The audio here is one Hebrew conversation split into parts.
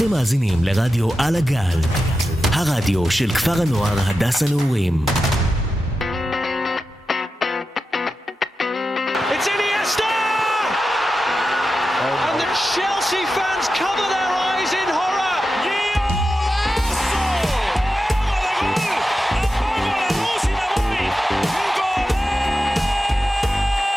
אתם מאזינים לרדיו על הגל, הרדיו של כפר הנוער הדס הנעורים.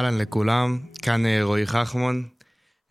אהלן לכולם, כאן אה, רועי חכמון,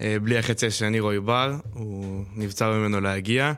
אה, בלי החצי השני רועי בר, הוא נבצר ממנו להגיע.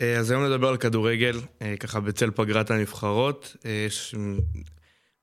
אה, אז היום נדבר על כדורגל, ככה בצל פגרת הנבחרות. יש...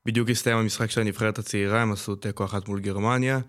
בדיוק הסתיים המשחק של הנבחרת הצעירה, הם עשו תיקו אחת מול גרמניה.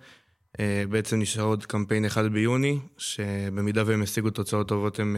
בעצם נשאר עוד קמפיין אחד ביוני, שבמידה והם השיגו תוצאות טובות הם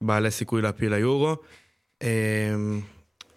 בעלי סיכוי להפיל ליורו.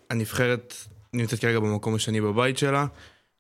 הנבחרת נמצאת כרגע במקום השני בבית שלה.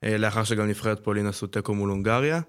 אה, לאחר שגם נבחרת פולין עשו תיקו מול הונגריה.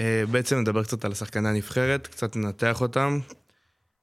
אה, בעצם נדבר קצת על שחקני הנבחרת, קצת ננתח אותם,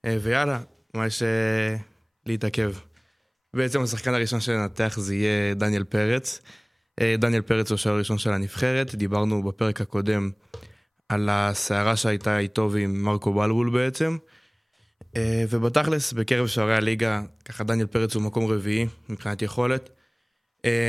אה, ויאללה, מה יש להתעכב. בעצם השחקן הראשון שננתח זה יהיה דניאל פרץ. דניאל פרץ הוא השוער הראשון של הנבחרת, דיברנו בפרק הקודם על הסערה שהייתה איתו ועם מרקו בלבול בעצם. ובתכלס, בקרב שוערי הליגה, ככה דניאל פרץ הוא מקום רביעי מבחינת יכולת.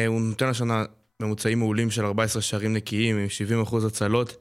הוא נותן השנה ממוצעים מעולים של 14 שערים נקיים עם 70% הצלות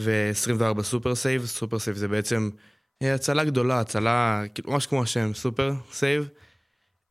ו-24 super save. super save זה בעצם אה, הצלה גדולה, הצלה, כאילו ממש כמו השם, super save.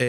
אה,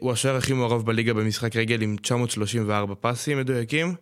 הוא השוער הכי מעורב בליגה במשחק רגל עם 934 פסים מדויקים.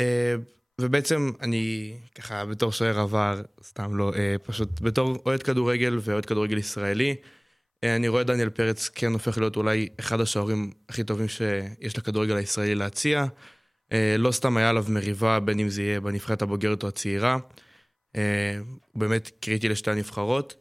אה, ובעצם אני ככה בתור שוער עבר, סתם לא, אה, פשוט בתור אוהד כדורגל ואוהד כדורגל ישראלי, uh, אני רואה דניאל פרץ כן הופך להיות אולי אחד השוערים הכי טובים שיש לכדורגל הישראלי להציע. אה, לא סתם היה עליו מריבה, בין אם זה יהיה בנבחרת הבוגרת או הצעירה. אה, הוא באמת קריטי לשתי הנבחרות.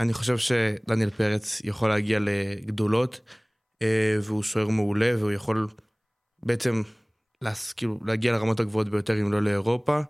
אני חושב שדניאל פרץ יכול להגיע לגדולות, אה, והוא שוער מעולה, והוא יכול בעצם להס... כאילו, להגיע לרמות הגבוהות ביותר, אם לא לאירופה.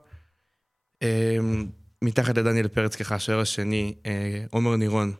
מתחת לדניאל פרץ ככה, השוער השני, עומר נירון.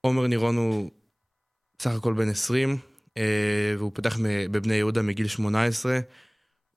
עומר נירון הוא סך הכל בן 20, והוא פתח בבני יהודה מגיל 18.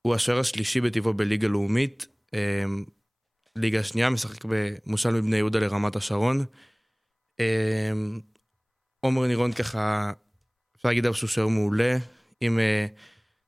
הוא השוער השלישי בטבעו בליגה לאומית, אמ, ליגה שנייה, משחק במושל מבני יהודה לרמת השרון. אמ, עומר נירון ככה אפשר להגיד עליו שהוא שוער מעולה. אם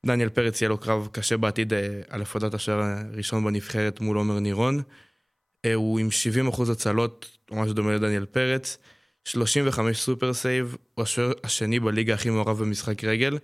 דניאל פרץ יהיה לו קרב קשה בעתיד על הפרדת השוער הראשון בנבחרת מול עומר ניראון. הוא עם 70% הצלות, ממש דומה לדניאל פרץ. 35 super save, הוא השוער השני בליגה הכי מעורב במשחק רגל,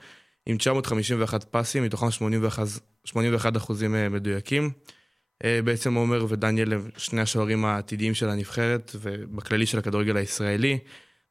עם 951 פסים, מתוכם 81, 81 אחוזים מדויקים. אה, בעצם עומר ודניאל הם שני השוערים העתידיים של הנבחרת, ובכללי של הכדורגל הישראלי,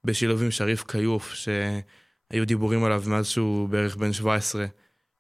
בשילוב עם שריף כיוף, שהיו דיבורים עליו מאז שהוא בערך בן 17,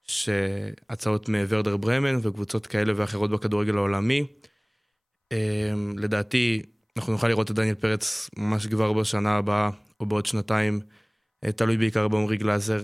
שהצעות מוורדר ברמן וקבוצות כאלה ואחרות בכדורגל העולמי. אה, לדעתי, אנחנו נוכל לראות את דניאל פרץ ממש כבר בשנה הבאה, או בעוד שנתיים, אה, תלוי בעיקר בעומרי גלאזר,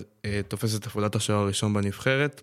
תופס את עבודת השוער הראשון בנבחרת,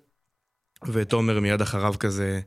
ואת עומר מיד אחריו כזה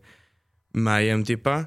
מאיים טיפה.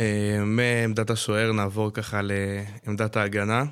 אה, מעמדת השוער נעבור ככה לעמדת ההגנה.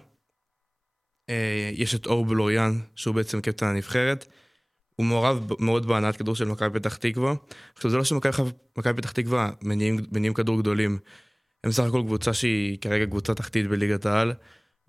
אה, יש את אור בלוריאן, שהוא בעצם קפטן הנבחרת. הוא מעורב מאוד בהנעת כדור של מכבי פתח תקווה. עכשיו, זה לא שמכבי פתח תקווה מניעים, מניעים כדור גדולים. הם סך הכל קבוצה שהיא כרגע קבוצה תחתית בליגת העל,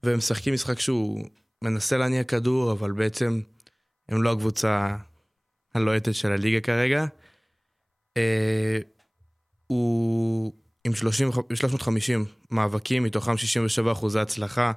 והם משחקים משחק שהוא מנסה להניע כדור, אבל בעצם הם לא הקבוצה הלוהטת של הליגה כרגע. אה, הוא עם 30, 350 מאבקים, מתוכם 67 אחוזי הצלחה,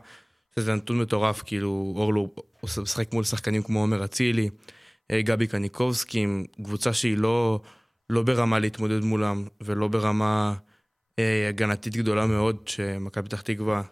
שזה נתון מטורף, כאילו אורלו משחק מול שחקנים כמו עומר אצילי, אה, גבי קניקובסקי, עם קבוצה שהיא לא, לא ברמה להתמודד מולם, ולא ברמה אה, הגנתית גדולה מאוד, שמכבי פתח תקווה,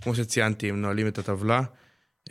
כמו שציינתי, הם נועלים את הטבלה,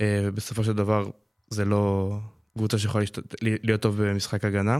אה, ובסופו של דבר זה לא קבוצה שיכולה להיות טוב במשחק הגנה.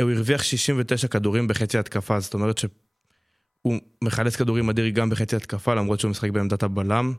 הוא הרוויח 69 כדורים בחצי התקפה, זאת אומרת שהוא מחלץ כדורים אדיר גם בחצי התקפה, למרות שהוא משחק בעמדת הבלם.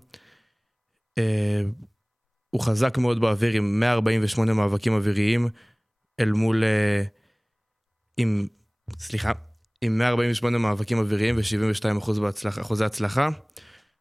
אה, הוא חזק מאוד באוויר עם 148 מאבקים אוויריים, אל מול... אה, עם... סליחה, עם 148 מאבקים אוויריים ו-72 אחוזי הצלחה.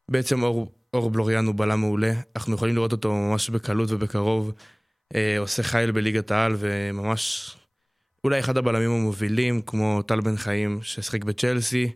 בעצם אור, אור בלוריאן הוא בלם מעולה, אנחנו יכולים לראות אותו ממש בקלות ובקרוב, אה, עושה חייל בליגת העל וממש אולי אחד הבלמים המובילים, כמו טל בן חיים, ששחק בצ'לסי,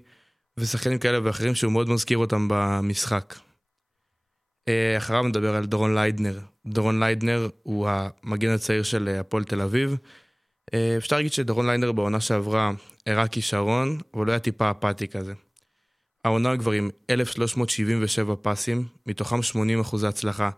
ושחקנים כאלה ואחרים שהוא מאוד מזכיר אותם במשחק. אה, אחריו נדבר על דורון ליידנר. דורון ליידנר הוא המגן הצעיר של אה, הפועל תל אביב. אה, אפשר להגיד שדורון ליידנר בעונה שעברה הראה כישרון, אבל לא היה טיפה אפאתי כזה. העונה כבר עם 1,377 פסים, מתוכם 80 אחוזי הצלחה,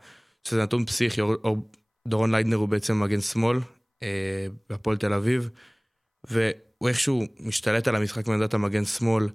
שזה נתון פסיכי, דורון ליידנר הוא בעצם מגן שמאל, בהפועל תל אביב, והוא איכשהו משתלט על המשחק מעמדת המגן שמאל.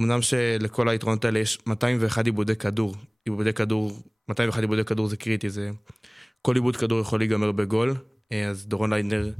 אמנם שלכל היתרונות האלה יש 201 עיבודי כדור. עיבודי כדור, 201 עיבודי כדור זה קריטי, זה... כל עיבוד כדור יכול להיגמר בגול. אה, אז דורון ליידנר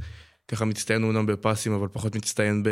ככה מצטיין אומנם בפסים, אבל פחות מצטיין ב...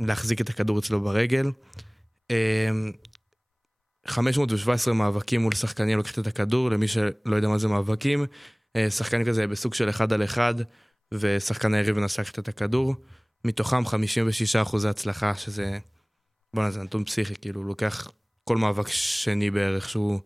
להחזיק את הכדור אצלו ברגל. 517 אה, מאבקים מול שחקנים לוקחת את הכדור, למי שלא יודע מה זה מאבקים. אה, שחקן כזה בסוג של אחד על אחד, ושחקן היריב מנסה לקחת את הכדור. מתוכם 56 אחוזי הצלחה, שזה... בואנה, זה נתון פסיכי, כאילו, הוא לוקח כל מאבק שני בערך שהוא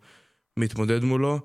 מתמודד מולו.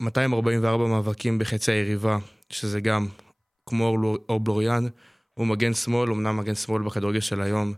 244 אה, מאבקים בחצי היריבה, שזה גם כמו אור בלוריאן, הוא מגן שמאל, אמנם מגן שמאל בכדורגל של היום,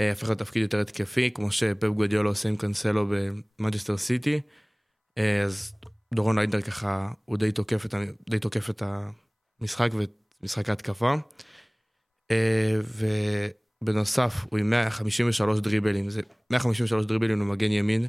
אה, הפך לתפקיד יותר התקפי, כמו שפפ גווארדיולה עושה עם קאנסלו במנצ'סטר סיטי. אז דורון ליידנר ככה, הוא די תוקף את, די תוקף את המשחק ואת משחק ההתקפה. אה, ובנוסף, הוא עם 153 דריבלים, זה 153 דריבלים למגן ימין,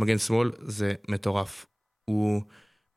מגן שמאל, זה מטורף. הוא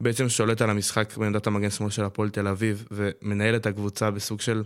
בעצם שולט על המשחק בעמדת המגן שמאל של הפועל תל אביב, ומנהל את הקבוצה בסוג של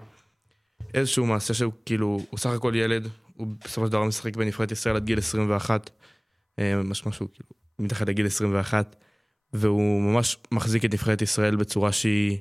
איזשהו מעשה שהוא כאילו, הוא סך הכל ילד, הוא בסופו של דבר משחק בנבחרת ישראל עד גיל 21, אה, משמע שהוא כאילו מתחת לגיל 21. והוא ממש מחזיק את נבחרת ישראל בצורה שהיא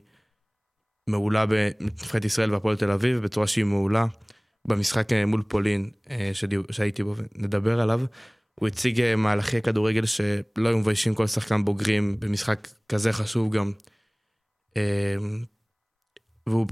מעולה בנבחרת ישראל והפועל תל אביב, בצורה שהיא מעולה במשחק אה, מול פולין אה, שהייתי בו ונדבר עליו. הוא הציג אה, מהלכי כדורגל שלא היו מביישים כל שחקן בוגרים במשחק כזה חשוב גם. והוא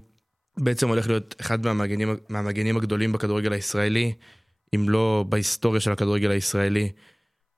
בעצם הולך להיות אחד מהמגנים, מהמגנים הגדולים בכדורגל הישראלי, אם לא בהיסטוריה של הכדורגל הישראלי.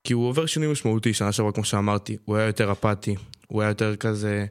כי הוא עובר שינוי משמעותי שנה שעברה, כמו שאמרתי, הוא היה יותר אפאתי, הוא היה יותר כזה...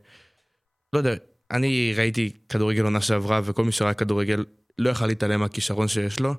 לא יודע, אני ראיתי כדורגל עונה שעברה, וכל מי שראה כדורגל לא יכל להתעלם מהכישרון שיש לו,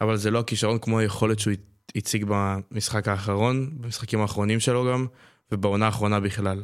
אבל זה לא הכישרון כמו היכולת שהוא הציג במשחק האחרון, במשחקים האחרונים שלו גם, ובעונה האחרונה בכלל.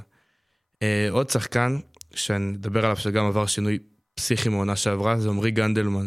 Uh, עוד שחקן שאני אדבר עליו, שגם עבר שינוי פסיכי מעונה שעברה, זה עמרי גנדלמן.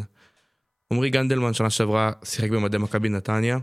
עמרי גנדלמן שנה שעברה שיחק במדי מכבי נתניה,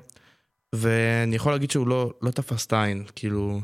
ואני יכול להגיד שהוא לא, לא תפס את העין, כאילו,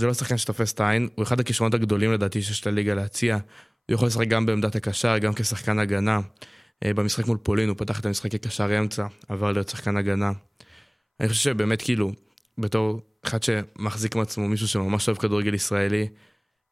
זה לא שחקן שתופס את העין, הוא אחד הכישרונות הגדולים לדעתי שיש לליגה להציע. הוא יכול לשחק גם בעמדת הקשר, גם כשחקן הגנה. אה, במשחק מול פולין הוא פתח את המשחק כקשר אמצע, עבר להיות שחקן הגנה. אני חושב שבאמת כאילו, בתור אחד שמחזיק מעצמו מישהו שממש אוהב כדורגל ישראלי,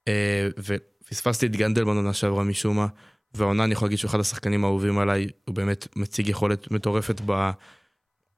אה, ופספסתי את גנדלמן עונה שעברה משום מה, והעונה אני יכול להגיד שהוא אחד השחקנים האהובים עליי, הוא באמת מציג יכולת מטורפת ב...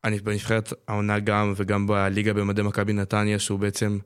אני בנבחרת העונה גם, וגם בליגה במדי מכבי נתניה, שהוא בעצם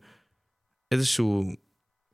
איזשהו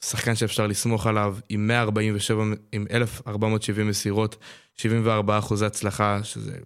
שחקן שאפשר לסמוך עליו, עם 147, עם 1,470 מסירות, 74 אחוזי הצלחה, שזה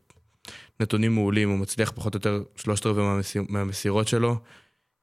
נתונים מעולים, הוא מצליח פחות או יותר שלושת רבעי מהמסיר, מהמסירות שלו,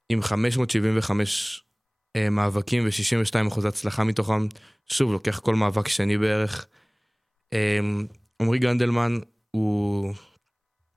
עם 575 אה, מאבקים ו-62 אחוזי הצלחה מתוכם. שוב, לוקח כל מאבק שני בערך. אה, עמרי גנדלמן הוא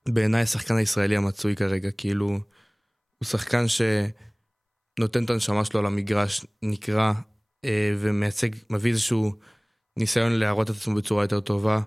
בעיניי השחקן הישראלי המצוי כרגע, כאילו, הוא שחקן שנותן את הנשמה שלו על המגרש, נקרא, אה, ומייצג, מביא איזשהו ניסיון להראות את עצמו בצורה יותר טובה,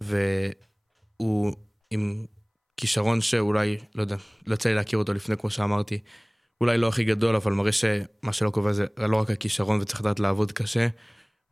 והוא עם כישרון שאולי, לא יודע, לא יצא לי להכיר אותו לפני, כמו שאמרתי, אולי לא הכי גדול, אבל מראה שמה שלא קובע זה לא רק הכישרון וצריך לדעת לעבוד קשה,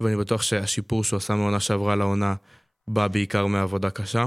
ואני בטוח שהשיפור שהוא עשה מעונה שעברה לעונה בא בעיקר מעבודה קשה.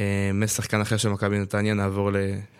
אה, משחקן אחר של מכבי נתניה, נעבור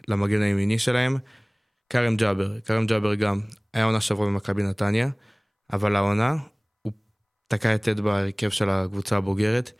למגן הימיני שלהם. כרם ג'אבר, כרם ג'אבר גם היה עונה שעברה במכבי נתניה, אבל העונה, הוא תקע יתד בהרכב של הקבוצה הבוגרת,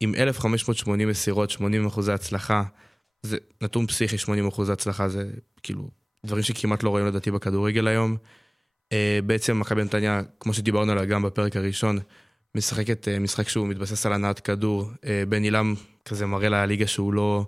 עם 1,580 מסירות, 80 אחוזי הצלחה, זה נתון פסיכי, 80 אחוזי הצלחה, זה כאילו דברים שכמעט לא רואים לדעתי בכדורגל היום. אה, בעצם מכבי נתניה, כמו שדיברנו עליה גם בפרק הראשון, משחקת אה, משחק שהוא מתבסס על הנעת כדור. בן עילם כזה מראה לליגה שהוא לא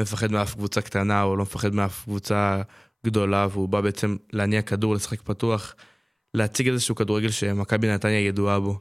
מפחד מאף קבוצה קטנה, או לא מפחד מאף קבוצה גדולה, והוא בא בעצם להניע כדור, לשחק פתוח, להציג איזשהו כדורגל שמכבי נתניה ידועה בו.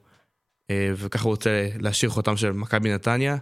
וככה הוא רוצה להשאיר חותם של מכבי נתניה.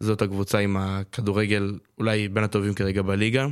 זאת הקבוצה עם הכדורגל אולי בין הטובים כרגע בליגה.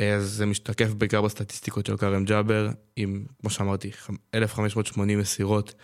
אז זה משתקף בעיקר בסטטיסטיקות של כרם ג'אבר, עם, כמו שאמרתי, 1,580 מסירות.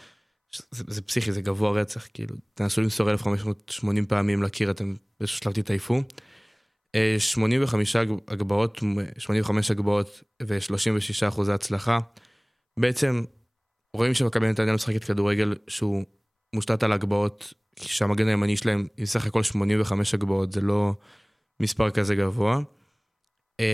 זה, זה פסיכי, זה גבוה רצח, כאילו, תנסו למסור 1,580 פעמים לקיר, אתם באיזשהו שלב תתעייפו. 85 הגבהות, 85 הגבהות ו-36 אחוזי הצלחה. בעצם רואים שמכבי נתניה משחקת כדורגל שהוא מושתת על הגבהות, שהמגן הימני שלהם היא סך הכל 85 הגבהות, זה לא מספר כזה גבוה.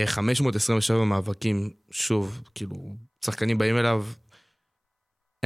527 מאבקים, שוב, כאילו, שחקנים באים אליו,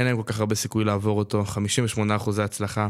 אין להם כל כך הרבה סיכוי לעבור אותו, 58 אחוזי הצלחה.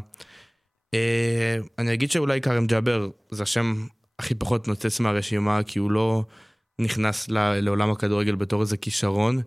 אה, אני אגיד שאולי כרם ג'אבר זה השם הכי פחות נוצץ מהרשימה, כי הוא לא נכנס לעולם הכדורגל בתור איזה כישרון,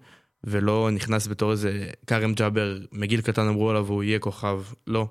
ולא נכנס בתור איזה כרם ג'אבר, מגיל קטן אמרו עליו הוא יהיה כוכב, לא.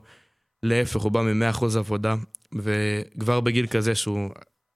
להפך, הוא בא מ-100% עבודה, וכבר בגיל כזה שהוא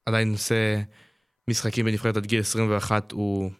עדיין עושה משחקים בנבחרת עד גיל 21, הוא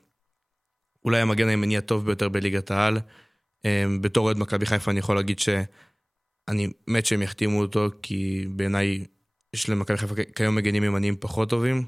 אולי המגן הימני הטוב ביותר בליגת העל. אמ, בתור אוהד מכבי חיפה אני יכול להגיד שאני מת שהם יחתימו אותו, כי בעיניי יש למכבי חיפה כיום מגנים ימניים פחות טובים.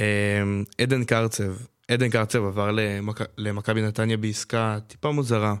אמ, עדן קרצב, עדן קרצב עבר למכ... למכבי נתניה בעסקה טיפה מוזרה,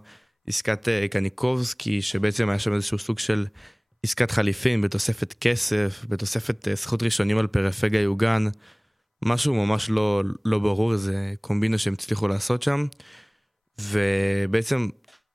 עסקת אה, קניקובסקי, שבעצם היה שם איזשהו סוג של עסקת חליפין בתוספת כסף, בתוספת אה, זכות ראשונים על פרפגה יוגן. משהו ממש לא, לא ברור, איזה קומבינה שהם הצליחו לעשות שם. ובעצם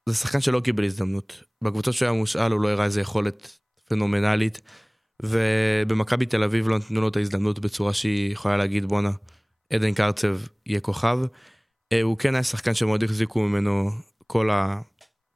זה שחקן שלא קיבל הזדמנות. בקבוצות שהוא היה מושאל הוא לא הראה איזה יכולת פנומנלית. ובמכבי תל אביב לא נתנו לו את ההזדמנות בצורה שהיא יכולה להגיד בואנה, עדן קרצב יהיה כוכב. אה, הוא כן היה שחקן שמאוד החזיקו ממנו כל, ה...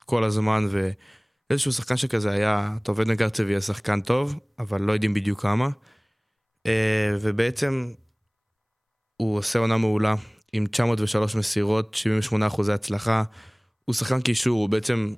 כל הזמן, ואיזשהו שחקן שכזה היה, טוב, עדן קרצב יהיה שחקן טוב, אבל לא יודעים בדיוק כמה. אה, ובעצם הוא עושה עונה מעולה, עם 903 מסירות, 78 אחוזי הצלחה. הוא שחקן קישור, הוא בעצם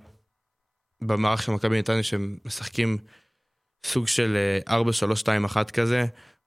במערך של מכבי נתניה שהם משחקים סוג של 4-3-2-1 אה, כזה,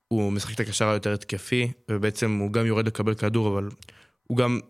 הוא משחק את הקשר היותר התקפי, ובעצם הוא גם יורד לקבל כדור, אבל הוא גם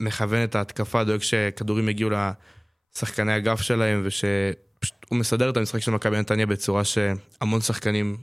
מכוון את ההתקפה, דואג שכדורים יגיעו לשחקני הגף שלהם, ושהוא מסדר את המשחק של מכבי נתניה בצורה שהמון שחקנים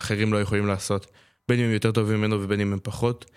אחרים לא יכולים לעשות. בין אם הם יותר טובים ממנו ובין אם הם פחות.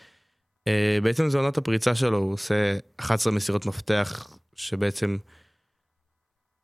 Uh, בעצם זו עונת הפריצה שלו, הוא עושה 11 מסירות מפתח, שבעצם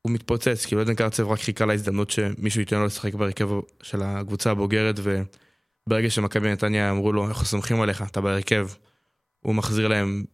הוא מתפוצץ, כאילו עדן קרצב רק חיכה להזדמנות שמישהו ייתן לו לשחק בהרכב של הקבוצה הבוגרת, וברגע שמכבי נתניה אמרו לו, אנחנו סומכים עליך, אתה בהרכב, הוא מחזיר להם,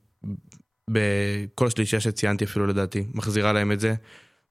בכל שלישייה שציינתי אפילו לדעתי, מחזירה להם את זה,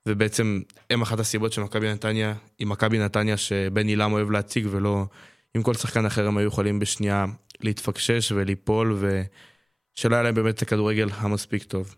ובעצם הם אחת הסיבות שמכבי נתניה, עם מכבי נתניה שבן עילם אוהב להציג ולא עם כל שחקן אחר הם היו יכולים בשנייה להתפקשש וליפול ושלא היה להם באמת את הכדורגל המספיק טוב.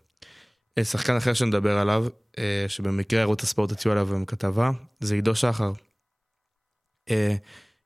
אה, שחקן אחר שנדבר עליו, אה, שבמקרה ערוץ הספורט הציעו עליו עם כתבה, זה עידו שחר. אה,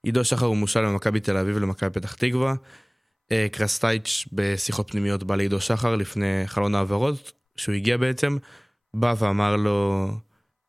עידו שחר הוא מושל למכבי תל אביב ולמכבי פתח תקווה. קרסטייץ' בשיחות פנימיות בא לעידו שחר לפני חלון העברות, שהוא הגיע בעצם, בא ואמר לו,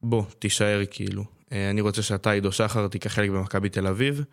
בוא, תישאר כאילו. אני רוצה שאתה, עידו שחר, תיקח חלק במכבי תל אביב.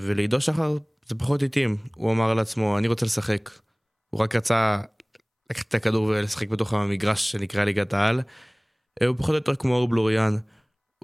ולעידו שחר זה פחות התאים. הוא אמר לעצמו, אני רוצה לשחק. הוא רק רצה לקחת את הכדור ולשחק בתוך המגרש שנקרא ליגת העל. אה, הוא פחות או יותר כמו אור בלוריאן,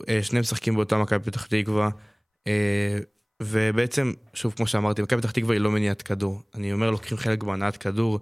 אה, שניהם משחקים באותה מכבי פתח תקווה. אה, ובעצם, שוב, כמו שאמרתי, מכבי פתח תקווה היא לא מניעת כדור. אני אומר, לוקחים חלק בהנעת כדור.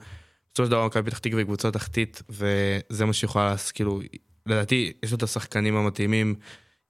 בסופו של דבר מכבי פתח תקווה היא קבוצה תחתית, וזה מה שיכולה כאילו, לדעתי, יש לו את השחקנים המתאימים,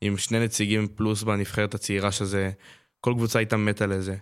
עם שני נציגים פלוס בנבחרת הצעירה, שזה, כל קבוצה הייתה מתה לזה.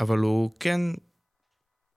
אבל הוא כן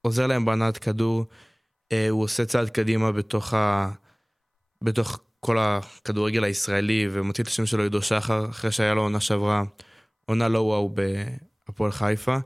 עוזר להם בהנעת כדור, אה, הוא עושה צעד קדימה בתוך, ה... בתוך כל הכדורגל הישראלי ומוציא את השם שלו עידו שחר, אחרי שהיה לו עונה שעברה, עונה לא וואו בהפועל חיפה.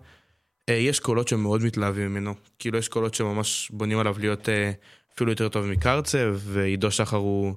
אה, יש קולות שמאוד מתלהבים ממנו, כאילו יש קולות שממש בונים עליו להיות אה, אפילו יותר טוב מקרצב, ועידו שחר הוא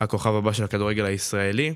הכוכב הבא של הכדורגל הישראלי.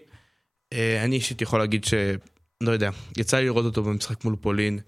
אני אישית יכול להגיד ש... לא יודע, יצא לי לראות אותו במשחק מול פולין.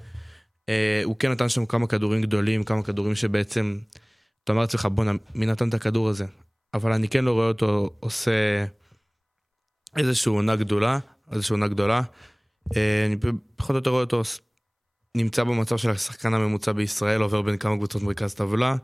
אה, הוא כן נתן שם כמה כדורים גדולים, כמה כדורים שבעצם, אתה אומר לעצמך, בואנה, מי נתן את הכדור הזה? אבל אני כן לא רואה אותו עושה איזושהי עונה גדולה, איזושהי עונה גדולה. אה, אני פחות או יותר רואה אותו נמצא במצב של השחקן הממוצע בישראל, עובר בין כמה קבוצות מרכז טבלה,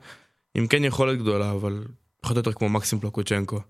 עם כן יכולת גדולה, אבל פחות או יותר כמו מקסים פלוקוצ'נקו.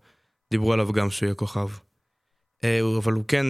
דיברו עליו גם שהוא יהיה כוכב. אה, אבל הוא כן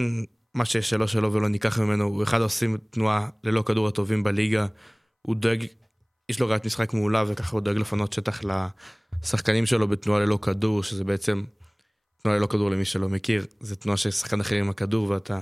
מה שיש שלו שלו ולא ניקח ממנו, הוא אחד העושים תנועה ללא כדור הטובים בליגה. הוא דואג, יש לו ראיית משחק מעולה וככה הוא דואג לפנות שטח לשחקנים שלו בתנועה ללא כדור, שזה בעצם תנועה ללא כדור למי שלא מכיר. זה תנועה של שחקן אחר עם הכדור ואתה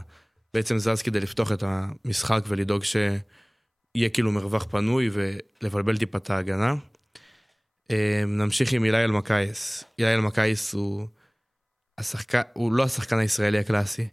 בעצם זז כדי לפתוח את המשחק ולדאוג שיהיה כאילו מרווח פנוי ולבלבל טיפה את ההגנה. אה, נמשיך עם אילי אלמקייס. אילי אלמקייס הוא, השחק... הוא לא השחקן הישראלי הקלאסי.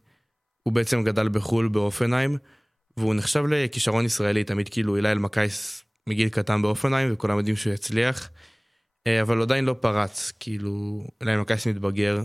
הוא בעצם גדל בחו"ל באופנהיים, והוא נחשב לכישרון ישראלי, תמיד כאילו אילי אלמקייס מגיל קטן באופנהיים, וכולם יודעים שהוא יצליח, אה, אבל עדיין לא פרץ, כאילו אילי אלמקייס מתבגר,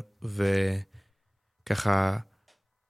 וככה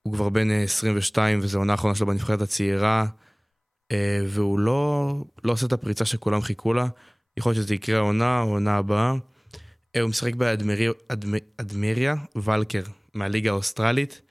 הוא כבר בן 22, וזו העונה האחרונה שלו בנבחרת הצעירה, אה, והוא לא, לא עושה את הפריצה שכולם חיכו לה, יכול להיות שזה יקרה העונה העונה הבאה. אה, הוא משחק באדמריה, ולקר, מהליגה האוסטרלית.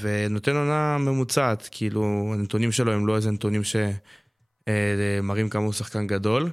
ונותן עונה ממוצעת, כאילו, הנתונים שלו הם לא איזה נתונים שמראים כמה הוא שחקן גדול,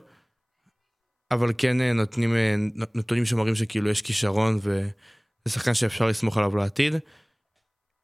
אבל כן אה, נותנים אה, נתונים שמראים שכאילו יש כישרון וזה שחקן שאפשר לסמוך עליו לעתיד.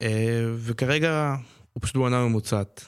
אה, וכרגע הוא פשוט בעונה ממוצעת.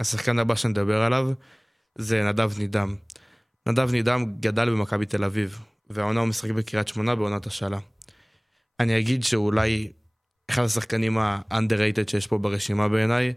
השחקן הבא שנדבר עליו זה נדב נידם. נדב נידם גדל במכבי תל אביב, והעונה הוא משחק בקריית שמונה בעונת השאלה. אני אגיד שאולי אחד השחקנים ה-underrated שיש פה ברשימה בעיניי.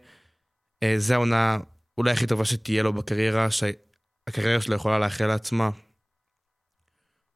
אה, זה העונה אולי הכי טובה שתהיה לו בקריירה, שהקריירה שלו יכולה לאחל לעצמה.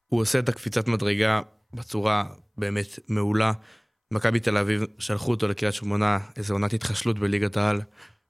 הוא עושה את הקפיצת מדרגה בצורה באמת מעולה. מכבי תל אביב שלחו אותו לקריית שמונה, איזו עונת התחשלות בליגת העל,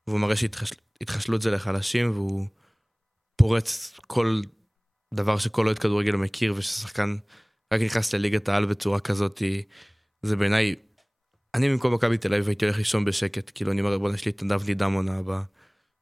והוא מראה שהתחשלות זה לחלשים, והוא פורץ כל דבר שכל אוהד כדורגל מכיר, וששחקן רק נכנס לליגת העל בצורה כזאת, זה בעיניי אני במקום מכבי תל אביב הייתי הולך לישון בשקט, כאילו אני אומר בוא יש לי את נדב נידם עונה הבאה,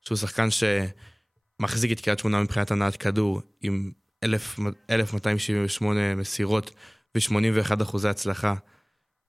שהוא שחקן שמחזיק את קריית שמונה מבחינת הנעת כדור, עם 1278 מסירות ו-81 אחוזי הצלחה,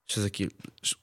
שזה כאילו,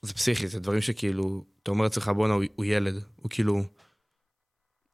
זה פסיכי, זה דברים שכאילו, אתה אומר לעצמך בואנה הוא, הוא ילד, הוא כאילו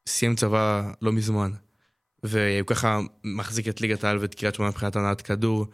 סיים צבא לא מזמן, והוא ככה מחזיק את ליגת העל ואת קריית שמונה מבחינת הנעת כדור,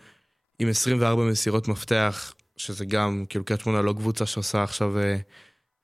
עם 24 מסירות מפתח, שזה גם, כאילו קריית שמונה לא קבוצה שעושה עכשיו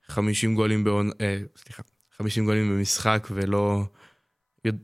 50 אה, גולים בעון, אה, סליחה, 50 גולים במשחק ולא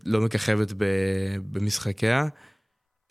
לא מככבת במשחקיה.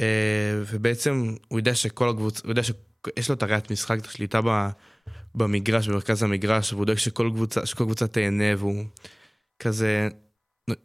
אה, ובעצם הוא יודע שכל הקבוצה, הוא יודע יש לו את הראיית משחק, את השליטה ב, במגרש, במרכז המגרש, והוא דואג שכל קבוצה, שכל קבוצה תהנה, והוא כזה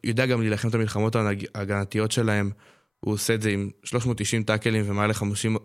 יודע גם להילחם את המלחמות ההגנתיות שלהם. הוא עושה את זה עם 390 טאקלים ומעל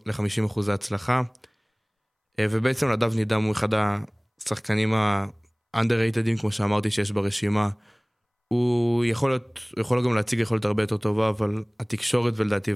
ל-50 אחוזי הצלחה. ובעצם נדב נידם הוא אחד השחקנים ה-underratedים, כמו שאמרתי, שיש ברשימה. הוא יכול, להיות, הוא יכול גם להציג יכולת הרבה יותר טובה, אבל התקשורת ולדעתי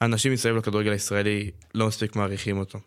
והאנשים מסביב לכדורגל הישראלי לא מספיק מעריכים אותו.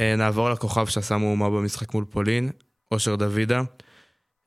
אה, נעבור לכוכב שעשה מהומה במשחק מול פולין, אושר דוידה.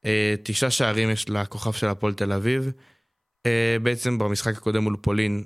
אה, תשעה שערים יש לכוכב של הפועל תל אביב. אה, בעצם במשחק הקודם מול פולין,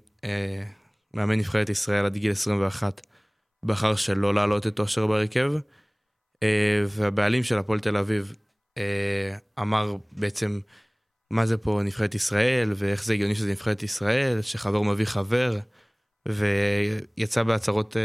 מאמן נבחרת ישראל עד גיל 21 בחר שלא להעלות את אושר בהרכב. והבעלים של הפועל תל אביב אמר בעצם מה זה פה נבחרת ישראל, ואיך זה הגיוני שזה נבחרת ישראל, שחבר מביא חבר, ויצא בהצהרות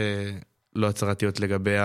לא הצהרתיות לגבי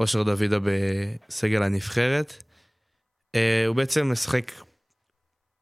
אושר דוידה בסגל הנבחרת. Uh, הוא בעצם משחק,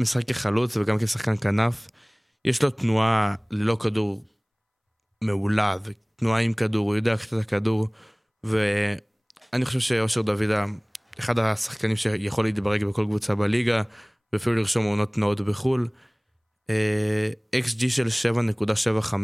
משחק כחלוץ וגם כשחקן כנף. יש לו תנועה ללא כדור מעולה, ותנועה עם כדור, הוא יודע לקחת את הכדור, ואני חושב שאושר דוידה, אחד השחקנים שיכול להתברג בכל קבוצה בליגה, ואפילו לרשום עונות נאות בחו"ל. XG אה, של 7.75,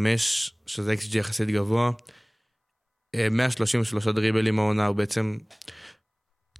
שזה XG יחסית גבוה. 133 דריבלים העונה, הוא בעצם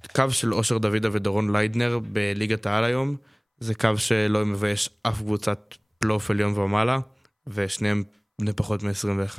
קו של אושר דוידה ודורון ליידנר בליגת העל היום, זה קו שלא מבייש אף קבוצת פלייאוף עליון ומעלה, ושניהם בני פחות מ-21.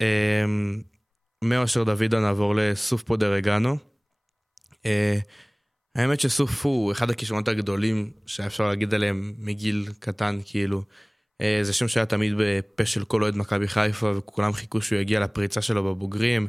אמ, מאושר דוידה נעבור לסוף פודגורנו. אה, האמת שסוף הוא אחד הכישרונות הגדולים שאפשר להגיד עליהם מגיל קטן, כאילו. אה, זה שם שהיה תמיד בפה של כל אוהד מכבי חיפה, וכולם חיכו שהוא יגיע לפריצה שלו בבוגרים.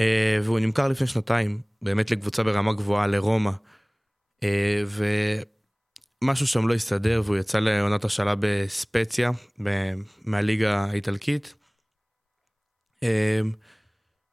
אה, והוא נמכר לפני שנתיים, באמת לקבוצה ברמה גבוהה, לרומא. אה, ומשהו שם לא הסתדר, והוא יצא לעונת השאלה בספציה, מהליגה האיטלקית.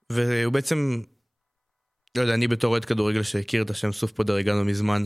והוא בעצם, לא יודע, אני בתור אוהד כדורגל שהכיר את השם סוף פודרגנו מזמן,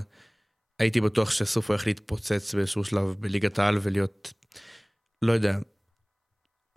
הייתי בטוח שסוף הולך להתפוצץ באיזשהו שלב בליגת העל ולהיות לא יודע,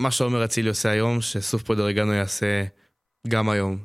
מה שעומר אצילי עושה היום, שסוף פודרגנו יעשה גם היום.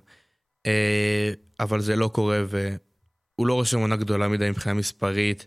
אה, אבל זה לא קורה, והוא לא רושם עונה גדולה מדי מבחינה מספרית,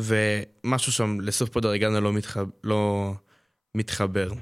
ומשהו שם לסוף פודרגנו לא, מתחב... לא מתחבר.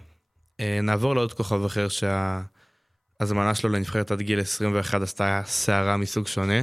אה, נעבור לעוד כוכב אחר שההזמנה שלו לנבחרת עד גיל 21 עשתה סערה מסוג שונה.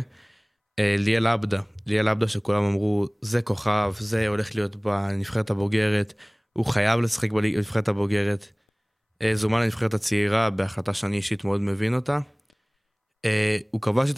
אה, ליאל עבדה, ליאל עבדה שכולם אמרו, זה כוכב, זה הולך להיות בנבחרת הבוגרת. הוא חייב לשחק בנבחרת הבוגרת. זומן לנבחרת הצעירה בהחלטה שאני אישית מאוד מבין אותה. אה, הוא כבש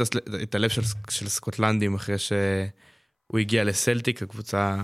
את הלב של, של סקוטלנדים אחרי שהוא הגיע לסלטיק, הקבוצה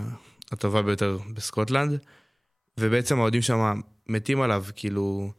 הטובה ביותר בסקוטלנד, ובעצם האוהדים שם מתים עליו, כאילו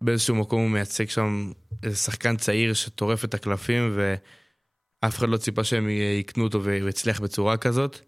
באיזשהו מקום הוא מייצג שם איזה שחקן צעיר שטורף את הקלפים, ואף אחד לא ציפה שהם יקנו אותו והוא יצליח בצורה כזאת.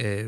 אה,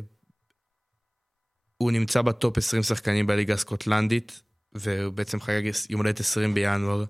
הוא נמצא בטופ 20 שחקנים בליגה הסקוטלנדית, והוא בעצם חגג יום הולדת 20 בינואר.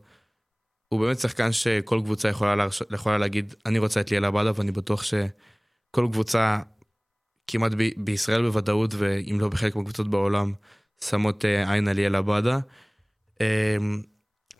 הוא באמת שחקן שכל קבוצה יכולה, להרש... יכולה להגיד, אני רוצה את ליאל עבדה, ואני בטוח שכל קבוצה, כמעט ב... בישראל בוודאות, ואם לא בחלק מהקבוצות בעולם, שמות uh, עין על ליאל עבדה. Uh,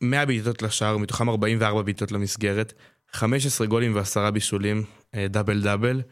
100 בעיטות לשער, מתוכם 44 בעיטות למסגרת, 15 גולים ועשרה בישולים, uh, דאבל דאבל,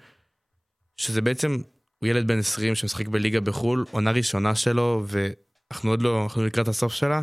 שזה בעצם הוא ילד בן 20 שמשחק בליגה בחו"ל, עונה ראשונה שלו, ואנחנו עוד לא, אנחנו לקראת הסוף שלה,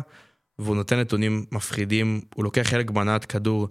והוא נותן נתונים מפחידים, הוא לוקח חלק בהנעת כדור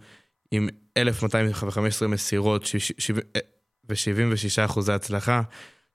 עם 1,215 מסירות ו-76 אחוזי הצלחה,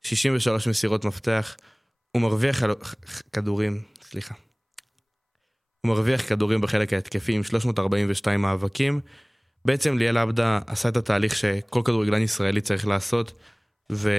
63 מסירות מפתח, הוא מרוויח כדורים, סליחה. הוא מרוויח כדורים בחלק ההתקפי עם 342 מאבקים. בעצם ליאל עבדה עשה את התהליך שכל כדורגלן ישראלי צריך לעשות, ו...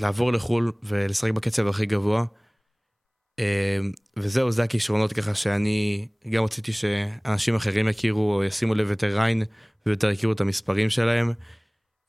לעבור לחו"ל ולשחק בקצב הכי גבוה. אה, וזהו, זה הכישרונות ככה שאני גם רציתי שאנשים אחרים יכירו או ישימו לב יותר עין ויותר יכירו את המספרים שלהם.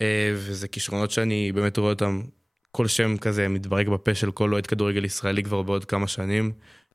אה, וזה כישרונות שאני באמת רואה אותם, כל שם כזה מתברג בפה של כל אוהד כדורגל ישראלי כבר בעוד כמה שנים,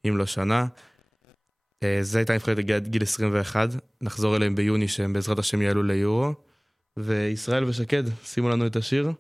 אם לא שנה. אה, זה הייתה נבחרת גיל 21, נחזור אליהם ביוני שהם בעזרת השם יעלו ליורו. וישראל ושקד, שימו לנו את השיר.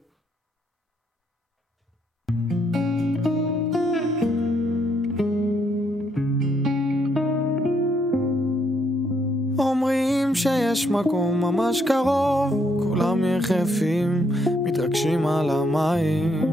שיש מקום ממש קרוב, כולם יחפים, מתרגשים על המים.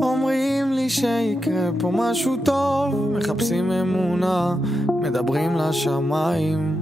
אומרים לי שיקרה פה משהו טוב, מחפשים אמונה, מדברים לשמיים.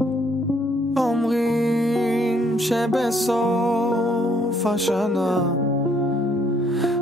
אומרים שבסוף השנה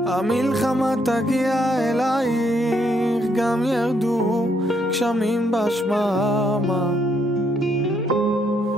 המלחמה תגיע אלייך, גם ירדו גשמים בשממה.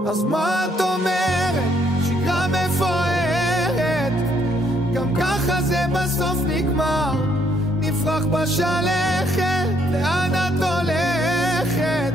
אז מה את אומרת? שגרה מפוארת, גם ככה זה בסוף נגמר. נפרח בשלכת, לאן את הולכת?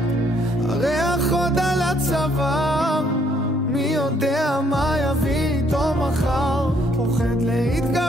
הריח עוד על הצוואר, מי יודע מה יביא איתו מחר? פוחד להתגבר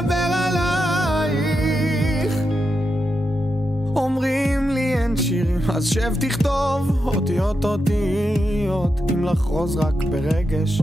אז שב תכתוב אותיות אותיות, אם לחרוז רק ברגש.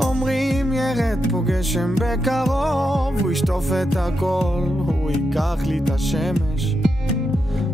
אומרים ירד פה גשם בקרוב, הוא ישטוף את הכל, הוא ייקח לי את השמש.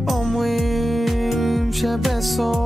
אומרים שבסוף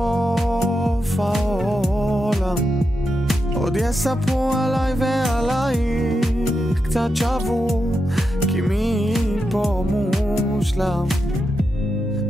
העולם עוד יספרו עליי ועלייך קצת שבור, כי מי פה מושלם?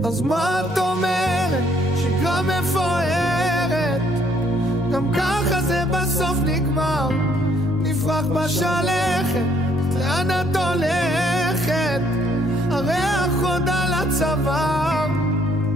אז מה את אומרת? שגרה מפוארת, גם ככה זה בסוף נגמר. נפרח בשלכת, לאן את הולכת? הריח עוד על הצוואר,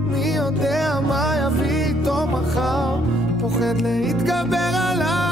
מי יודע מה יביא איתו מחר? פוחד להתגבר עלייך.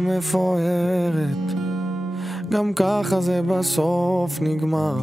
מפוארת גם ככה זה בסוף נגמר.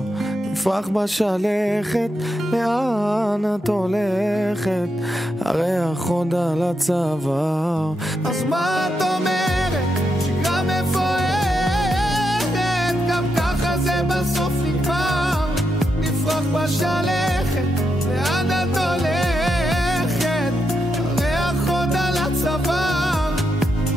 נפרח בשלכת, לאן את הולכת? הריח עוד על הצוואר. אז מה את אומרת? שגרה מפוארת. גם ככה זה בסוף נגמר. נפרח בשלכת,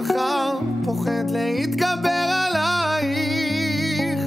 מחר פוחד להתגבר עלייך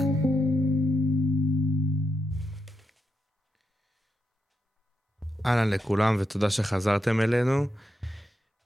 אהלן לכולם ותודה שחזרתם אלינו.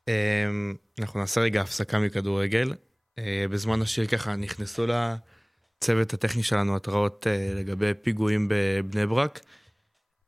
אמ, אנחנו נעשה רגע הפסקה מכדורגל. אה, בזמן השיר ככה נכנסו לצוות הטכני שלנו התראות אה, לגבי פיגועים בבני ברק.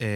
אה,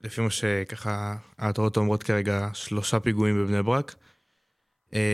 לפי מה שככה ההתראות אומרות כרגע שלושה פיגועים בבני ברק.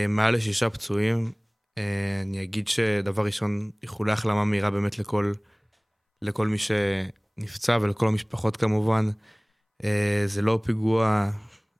מעל לשישה פצועים. אני אגיד שדבר ראשון, איחולי החלמה מהירה באמת לכל, לכל מי שנפצע ולכל המשפחות כמובן. Uh, זה לא פיגוע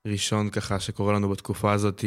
ראשון ככה שקורה לנו בתקופה הזאת,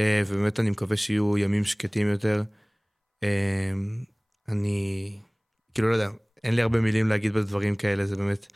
ובאמת אני מקווה שיהיו ימים שקטים יותר. אני, כאילו, לא יודע, אין לי הרבה מילים להגיד בדברים כאלה, זה באמת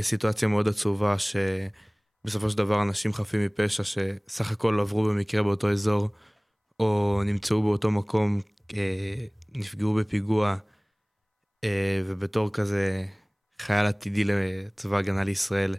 סיטואציה מאוד עצובה, שבסופו של דבר אנשים חפים מפשע שסך הכל עברו במקרה באותו אזור, או נמצאו באותו מקום, uh, נפגעו בפיגוע, uh, ובתור כזה... חייל עתידי לצבא ההגנה לישראל,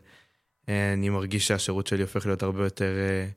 אה, אני מרגיש שהשירות שלי הופך להיות הרבה יותר אה,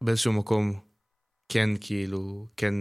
באיזשהו מקום, כן, כאילו, כן,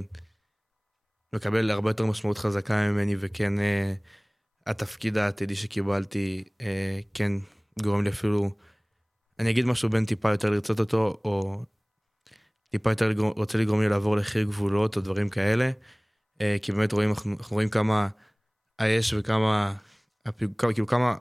מקבל הרבה יותר משמעות חזקה ממני, וכן, אה, התפקיד העתידי שקיבלתי, כן, גורם לי אפילו, אני אגיד משהו בין טיפה יותר לרצות אותו, או טיפה יותר רוצה לגרום לי לעבור לחיר גבולות, או דברים כאלה, כי באמת רואים, אנחנו, רואים כמה... האש וכמה, הפיג... כאילו כמה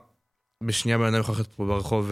בשנייה בן אדם יכול ללכת פה ברחוב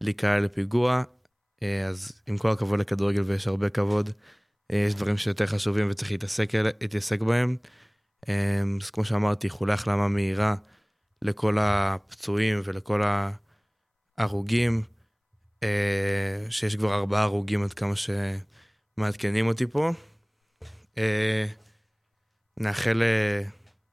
ולהיקרא לפיגוע. אז עם כל הכבוד לכדורגל ויש הרבה כבוד, יש דברים שיותר חשובים וצריך להתעסק, להתעסק בהם. אז כמו שאמרתי, איחולי החלמה מהירה לכל הפצועים ולכל ההרוגים, שיש כבר ארבעה הרוגים עד כמה שמעדכנים אותי פה. נאחל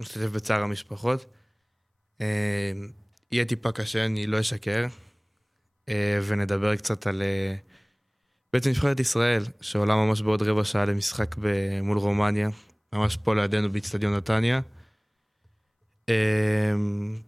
משתתף בצער המשפחות. אה, יהיה טיפה קשה, אני לא אשקר, אה, ונדבר קצת על אה, בעצם נבחרת ישראל, שעולה ממש בעוד רבע שעה למשחק מול רומניה, ממש פה לידינו באיצטדיון נתניה. אמ,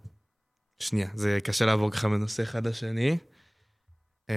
שנייה, זה קשה לעבור ככה מנושא אחד לשני. אמ,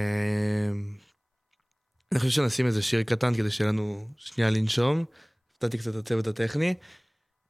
אני חושב שנשים איזה שיר קטן כדי שיהיה לנו שנייה לנשום. הפתעתי קצת את הצוות הטכני.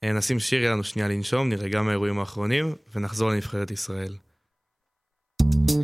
אה, נשים שיר, יהיה לנו שנייה לנשום, נראה גם מהאירועים האחרונים, ונחזור לנבחרת ישראל. יום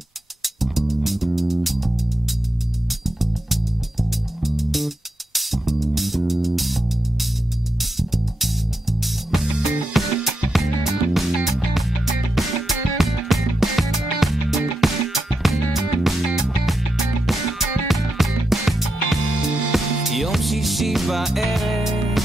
שישי בערב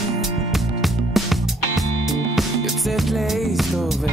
יוצאת להסתובב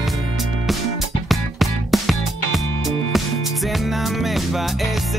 סצנה מבאסת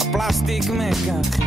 הפלסטיק מככב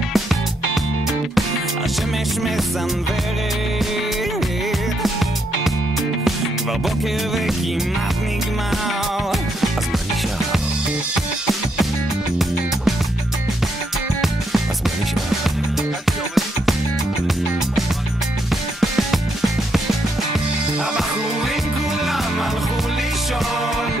לישון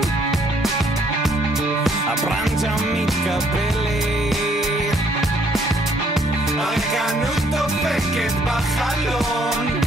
הברנצ'ה מתקפלת הריקנות דופקת בחלון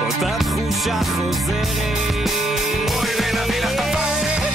אותה תחושה חוזרת בואי ונביא לך את הפאנק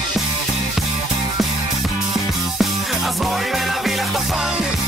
אז בואי ונביא לך את הפאנק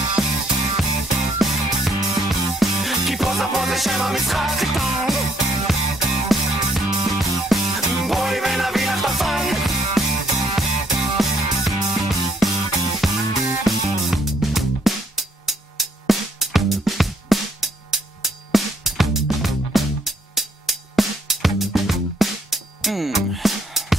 כי פה זה פה זה שם המשחק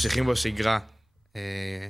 ממשיכים בשגרה. אה,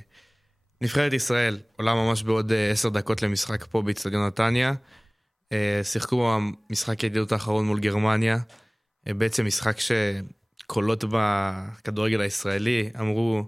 נבחרת ישראל עולה ממש בעוד אה, עשר דקות למשחק פה באיצטדיון נתניה. אה, שיחקו במשחק הידידות האחרון מול גרמניה. בעצם משחק קולות בכדורגל הישראלי, אמרו,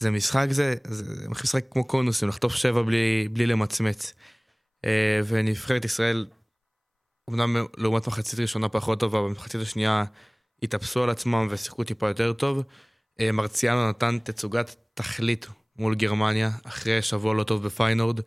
זה משחק זה, זה משחק כמו קונוסים, לחטוף שבע בלי, בלי למצמץ. ונבחרת ישראל, אמנם לעומת מחצית ראשונה פחות טובה, במחצית השנייה התאפסו על עצמם ושיחקו טיפה יותר טוב. אה, מרציאנו נתן תצוגת תכלית מול גרמניה, אחרי שבוע לא טוב בפיינורד,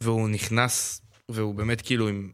והוא נכנס, והוא באמת כאילו, אם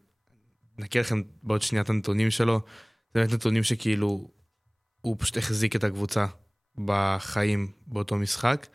נקריא לכם בעוד שנייה את הנתונים שלו, זה באמת נתונים שכאילו, הוא פשוט החזיק את הקבוצה בחיים באותו משחק.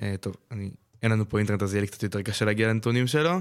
Uh, טוב, אני, אין לנו פה אינטרנט, אז יהיה לי קצת יותר קשה להגיע לנתונים שלו.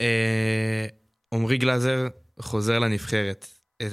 אה, עמרי גלאזר חוזר לנבחרת.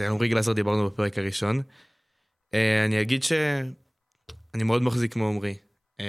עמרי גלאזר דיברנו בפרק הראשון. אני אגיד שאני מאוד מחזיק מעמרי. Uh,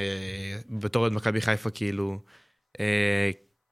בתור עוד מכבי חיפה, כאילו, uh,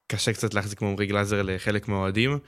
קשה קצת להחזיק מעמרי גלאזר לחלק מהאוהדים.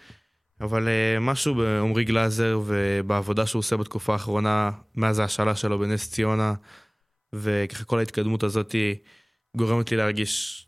אבל uh, משהו בעמרי גלאזר ובעבודה שהוא עושה בתקופה האחרונה, מאז ההשאלה שלו בנס ציונה, וככה כל ההתקדמות הזאת גורמת לי להרגיש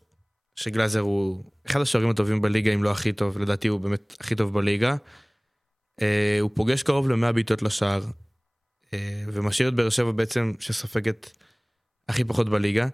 שגלאזר הוא אחד השוערים הטובים בליגה, אם לא הכי טוב, לדעתי הוא באמת הכי טוב בליגה. הוא פוגש קרוב ל-100 בעיטות לשער, ומשאיר את באר שבע בעצם שסופגת הכי פחות בליגה.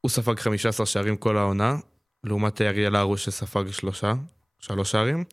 הוא ספג 15 שערים כל העונה, לעומת אריאל הרוש שספג שלושה, שלוש שערים.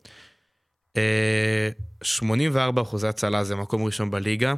84 אחוזי הצלה זה מקום ראשון בליגה,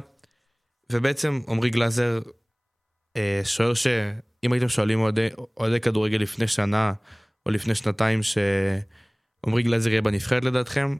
ובעצם עמרי גלאזר אה, שוער שאם הייתם שואלים אוהדי כדורגל לפני שנה או לפני שנתיים שעמרי גלאזר יהיה בנבחרת לדעתכם,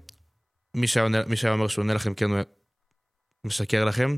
מי שהיה אומר שהוא עונה לכם כן הוא משקר לכם.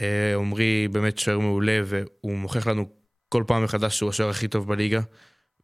אה, עמרי באמת שוער מעולה והוא מוכיח לנו כל פעם מחדש שהוא השוער הכי טוב בליגה,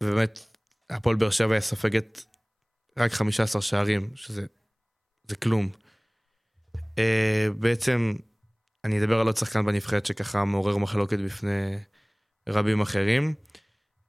ובאמת הפועל באר שבע ספגת רק 15 שערים, שזה זה כלום. אה, בעצם, אני אדבר על עוד שחקן בנבחרת שככה מעורר מחלוקת בפני רבים אחרים.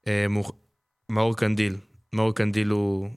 אה, מאור קנדיל. מאור קנדיל הוא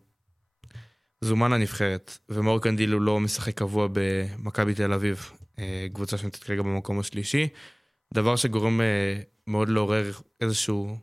זומן לנבחרת, ומאור קנדיל הוא לא משחק קבוע במכבי תל אביב, קבוצה שנמצאת כרגע במקום השלישי. דבר שגורם אה, מאוד לעורר איזשהו...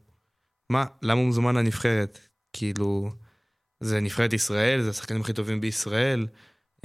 מה, למה הוא מזומן לנבחרת? כאילו... זה נבחרת ישראל, זה השחקנים הכי טובים בישראל,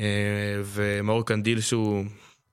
אה, ומאור קנדיל שהוא,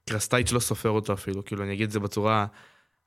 קרסטאיץ' לא סופר אותו אפילו, כאילו אני אגיד את זה בצורה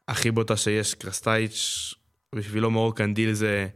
הכי בוטה שיש, קרסטאיץ', בשבילו מאור קנדיל זה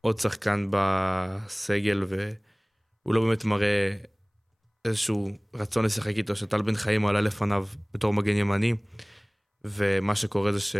עוד שחקן בסגל, והוא לא באמת מראה איזשהו רצון לשחק איתו, שטל בן חיים עלה לפניו בתור מגן ימני, ומה שקורה זה ש...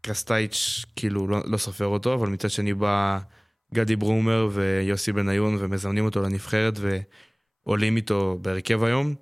קרסטייץ' כאילו לא, לא סופר אותו, אבל מצד שני בא... גדי ברומר ויוסי בניון ומזמנים אותו לנבחרת ועולים איתו בהרכב היום.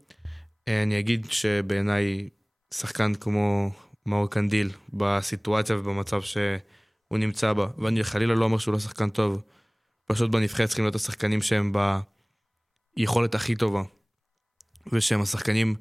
אני אגיד שבעיניי שחקן כמו מאור קנדיל בסיטואציה ובמצב שהוא נמצא בה, ואני חלילה לא אומר שהוא לא שחקן טוב, פשוט בנבחרת צריכים להיות השחקנים שהם ביכולת הכי טובה, ושהם השחקנים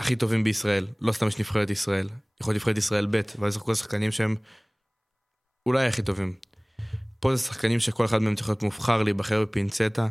הכי טובים בישראל, לא סתם יש נבחרת ישראל, יכול להיות נבחרת ישראל ב', ואז ישחקו השחקנים שהם אולי הכי טובים. פה זה שחקנים שכל אחד מהם צריך להיות מובחר, להיבחר בפינצטה,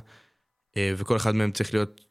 אה, וכל אחד מהם צריך להיות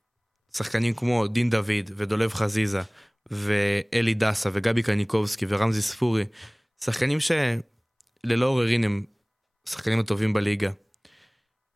שחקנים כמו דין דוד ודולב חזיזה ואלי דסה וגבי קניקובסקי ורמזי ספורי, שחקנים שללא עוררין הם השחקנים הטובים בליגה.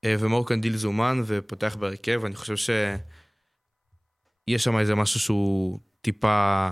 אה, ומור קנדיל זומן ופותח בהרכב, אני חושב שיש שם איזה משהו שהוא טיפה,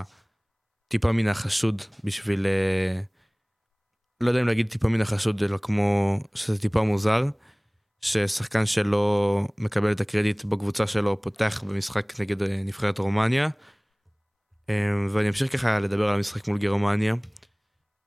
טיפה מן החשוד בשביל... Uh, לא יודע אם להגיד טיפה מן החשוד, אלא כמו שזה טיפה מוזר, ששחקן שלא מקבל את הקרדיט בקבוצה שלו פותח במשחק נגד אה, נבחרת רומניה. אה, ואני אמשיך ככה לדבר על המשחק מול גרמניה.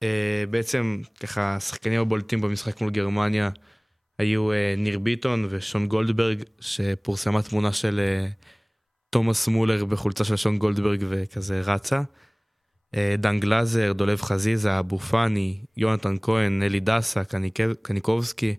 אה, בעצם ככה השחקנים הבולטים במשחק מול גרמניה היו ניר ביטון ושון גולדברג, שפורסמה תמונה של תומאס מולר בחולצה של שון גולדברג וכזה רצה. אה, דן גלאזר, דולב חזיזה, אבו פאני, יונתן כהן, אלי דסה, קניקובסקי,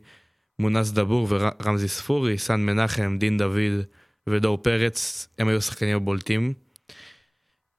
מונס דבור ורמזי ספורי, סן מנחם, דין דוד ודור פרץ, הם היו השחקנים הבולטים.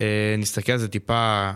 אה, נסתכל על זה טיפה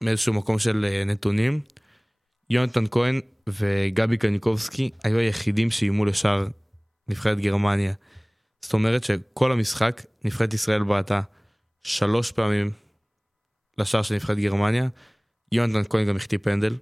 מאיזשהו מקום של אה, נתונים. יונתן כהן וגבי קניקובסקי היו היחידים שאיימו לשער נבחרת גרמניה. זאת אומרת שכל המשחק נבחרת ישראל בעטה שלוש פעמים לשער של נבחרת גרמניה. יונתן כהן גם החטיא פנדל,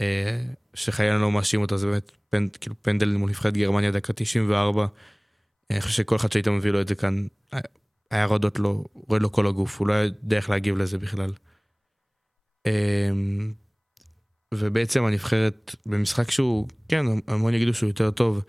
אה, שחייל לא מאשים אותו, זה באמת פנד, כאילו פנדל מול נבחרת גרמניה דקה 94. אני חושב שכל אחד שהיית מביא לו את זה כאן, היה רודות לו, רועד לו כל הגוף, הוא לא יודע איך להגיב לזה בכלל. ובעצם הנבחרת במשחק שהוא, כן, המון יגידו שהוא יותר טוב,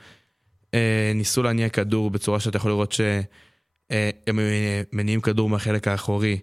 אה, ניסו להניע כדור בצורה שאתה יכול לראות שהם אה, מניעים כדור מהחלק האחורי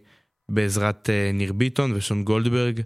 בעזרת אה, ניר ביטון ושון גולדברג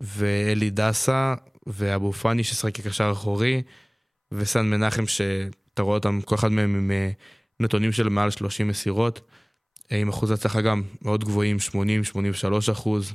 ואלי דסה ואבו פאני ששחק כקשר אחורי וסן מנחם שאתה רואה אותם, כל אחד מהם עם נתונים של מעל 30 מסירות, עם אחוז הצלחה גם מאוד גבוהים, 80-83 אחוז.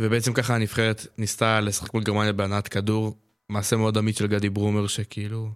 ובעצם ככה הנבחרת ניסתה לשחק מול גרמניה בהנעת כדור, מעשה מאוד אמיץ של גדי ברומר, שכאילו...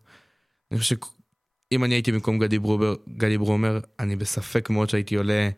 אני חושב שאם אני הייתי במקום גדי ברומר, גדי ברומר, אני בספק מאוד שהייתי עולה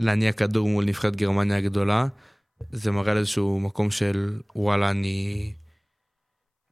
להניע כדור מול נבחרת גרמניה הגדולה. זה מראה על איזשהו מקום של וואלה, אני...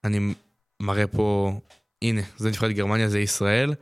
אני מראה פה, הנה, זה נבחרת גרמניה, זה ישראל.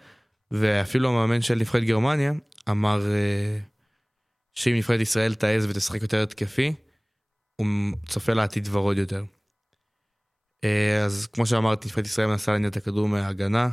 ואפילו המאמן של נבחרת גרמניה אמר uh, שאם נבחרת ישראל תעז ותשחק יותר התקפי, הוא צופה לעתיד ורוד יותר. אה, אז כמו שאמרתי, נבחרת ישראל מנסה להניע את הכדור מההגנה,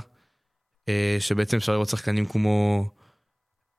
אה, שבעצם אפשר לראות שחקנים כמו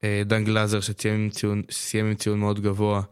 אה, דן גלאזר, שסיים עם ציון, עם ציון מאוד גבוה,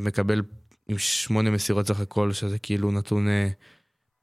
מקבל עם שמונה מסירות סך הכל, שזה כאילו נתון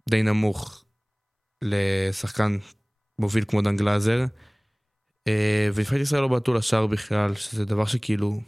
די נמוך לשחקן מוביל כמו דן גלאזר. ונבחרת ישראל לא בעטו לשער בכלל, שזה דבר שכאילו...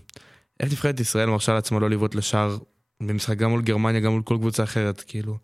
איך נבחרת ישראל מרשה לעצמה לא לבעוט לשער במשחק גם מול גרמניה, גם מול כל קבוצה אחרת, כאילו.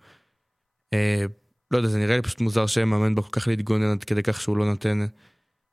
אה, לא יודע, זה נראה לי פשוט מוזר שמאמן בו כל כך להתגונן עד כדי כך שהוא לא נותן,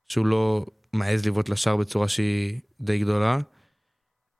שהוא לא מעז לבעוט לשער בצורה שהיא די גדולה.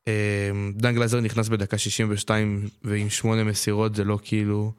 אה, דן גלזר נכנס בדקה 62 ועם שמונה מסירות זה לא כאילו,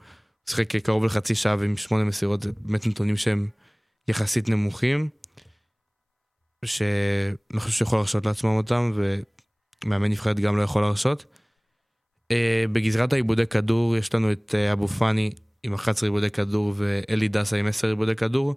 שיחק קרוב לחצי שעה ועם שמונה מסירות זה באמת נתונים שהם יחסית נמוכים. שאני חושב שיכול להרשות לעצמם אותם ומאמן נבחרת גם לא יכול להרשות. Uh, בגזרת העיבודי כדור יש לנו את uh, אבו פאני עם 11 עיבודי כדור ואלי דסה עם 10 עיבודי כדור,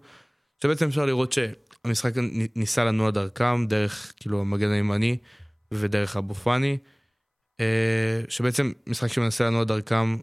שבעצם אפשר לראות שהמשחק ניסה לנוע דרכם, דרך כאילו המגן הימני ודרך אבו פאני, uh, שבעצם משחק שמנסה לנוע דרכם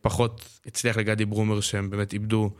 פחות הצליח לגדי ברומר שהם באמת איבדו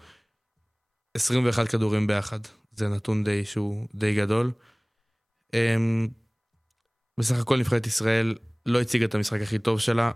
21 כדורים ביחד, זה נתון די שהוא די גדול. Um, בסך הכל נבחרת ישראל לא הציגה את המשחק הכי טוב שלה,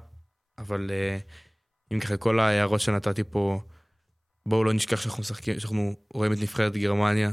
אבל uh, אם ככה כל ההערות שנתתי פה, בואו לא נשכח שאנחנו משחקים, שאנחנו רואים את נבחרת גרמניה,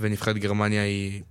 ונבחרת גרמניה היא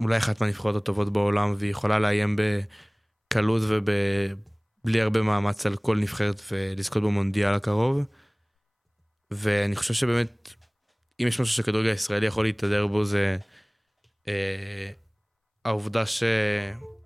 אולי אחת מהנבחרות הטובות בעולם, והיא יכולה לאיים בקלות ובלי הרבה מאמץ על כל נבחרת ולזכות במונדיאל הקרוב. ואני חושב שבאמת, אם יש משהו שכדורגל הישראלי יכול להתהדר בו, זה אה, העובדה ש...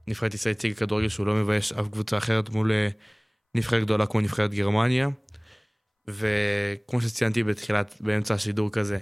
נבחרת ישראל הציגה כדורגל שהוא לא מבייש אף קבוצה אחרת מול אה, נבחרת גדולה כמו נבחרת גרמניה. וכמו שציינתי בתחילת, באמצע השידור כזה,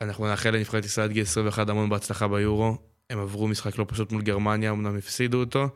אנחנו נאחל לנבחרת ישראל עד גיל 21 המון בהצלחה ביורו. הם עברו משחק לא פשוט מול גרמניה, אמנם הפסידו אותו,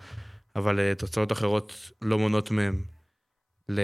אבל uh, תוצאות אחרות לא מונות מהם, ל...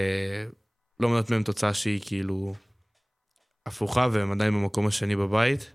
לא מונות מהם תוצאה שהיא כאילו הפוכה, והם עדיין במקום השני בבית.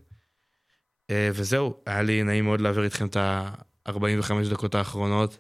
Uh, וזהו, היה לי נעים מאוד להעביר איתכם את ה... 45 דקות האחרונות,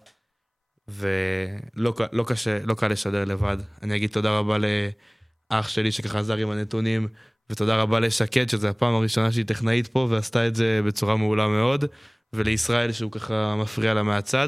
ולא לא קשה, לא קל לשדר לבד. אני אגיד תודה רבה לאח שלי שככה עזר עם הנתונים, ותודה רבה לשקד, שזו הפעם הראשונה שהיא טכנאית פה, ועשתה את זה בצורה מעולה מאוד, ולישראל שהוא ככה מפריע לה מהצד.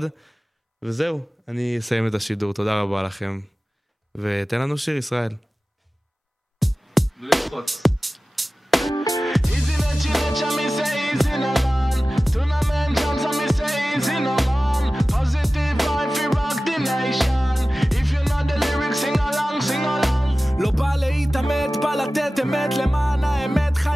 וזהו, אני אסיים את השידור, תודה רבה לכם. ותן לנו שיר, ישראל. בלי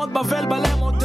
חומות בבל בלמוטט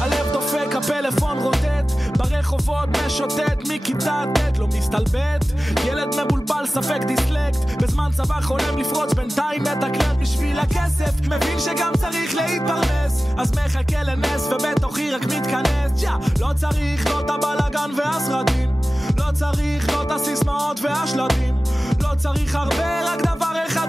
הלב דופק, הפלאפון רוטט. ברחובות משוטט מכיתה ט' לא מסתלבט. ילד מבולבל, ספק דיסלקט. בזמן צבא חולם לפרוץ בינתיים מתקלט בשביל הכסף. מבין שגם צריך להתפרנס. אז מחכה לנס ובתוכי רק מתכנס. יא, לא צריך לא את הבלאגן והסרטים. לא צריך לא את הסיסמאות והשלטים. לא צריך הרבה, רק דבר אחד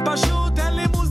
פשוט אין לי מוזיקה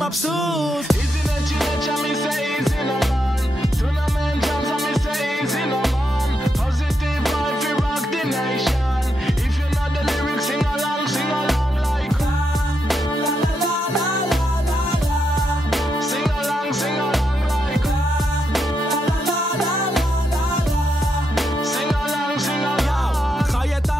מבסוט איזי נצ'י נצ'ה מי זה איזי נאמן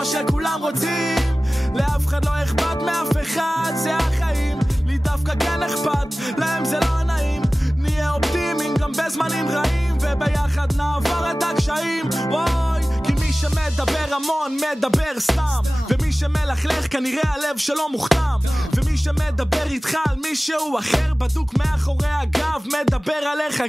מה שכולם רוצים. לאף אחד לא אכפת מאף אחד, זה החיים. לי דווקא כן אכפת, להם זה לא נעים. נהיה אופטימיים גם בזמנים רעים וביחד נעבור את הקשיים. וואי כי מי שמדבר המון מדבר סתם. ומי שמלכלך כנראה הלב שלו מוכתם. ומי שמדבר איתך על מישהו אחר בדוק מאחורי הגב מדבר עליך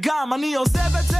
גם. אני עוזב את זה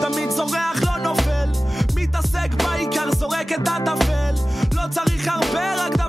תמיד זורח לא נופל מתעסק בעיקר זורק את הטפל. לא צריך הרבה רק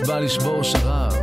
נץ' בא לשבור שרב.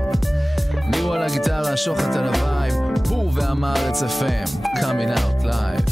נירו על הגיטרה, שוחט על הווייב, בור הארץ FM, coming out live.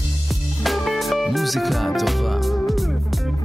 מוזיקה טובה.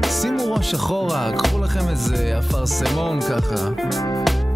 שימו ראש אחורה, קחו לכם איזה אפרסמון ככה.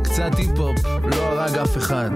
קצת היפ-הופ, לא הרג אף אחד.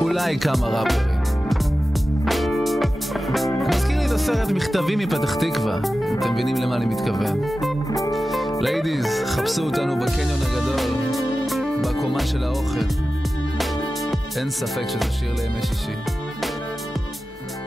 אולי כמה ראפרים. מזכיר לי את הסרט מכתבים מפתח תקווה, אתם מבינים למה אני מתכוון. ליידיז, חפשו אותנו בקניון הגדול, בקומה של האוכל. אין ספק שזה שיר לימי שישי.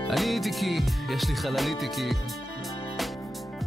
אני כי, יש לי חללית כי...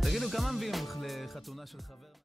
תגידו, כמה מביאים לחתונה של חבר?